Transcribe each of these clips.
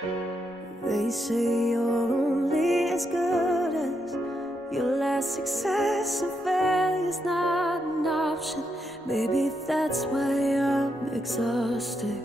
They say you're only as good as your last success, and failure's not an option. Maybe that's why I'm exhausted.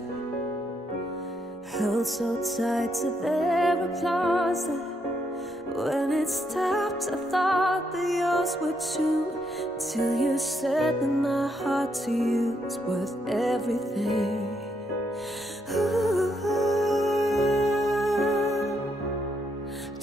Held so tight to their applause that when it stopped, I thought that yours were too. Till you said that my heart to you is worth everything.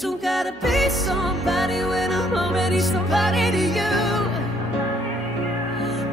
Don't gotta be somebody when I'm already somebody to you.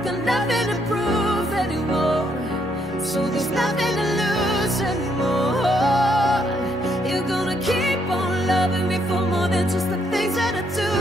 Got nothing to prove anymore, so there's nothing to lose anymore. You're gonna keep on loving me for more than just the things that I do.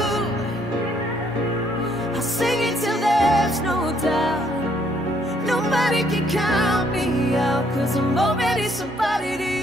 I'll sing it till there's no doubt. Nobody can count me out, cause I'm already somebody to you.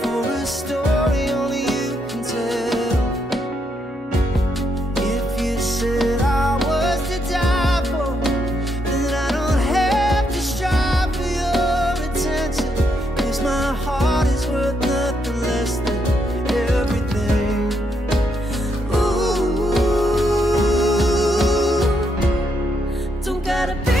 Gotta be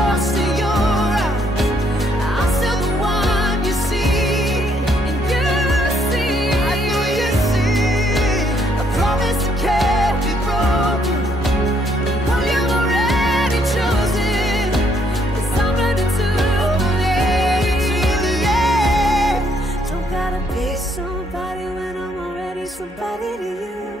somebody when I'm already somebody to you.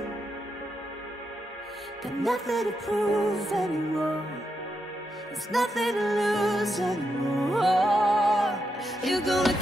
Got nothing to prove anymore. There's nothing to lose anymore. You're gonna